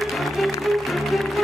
Música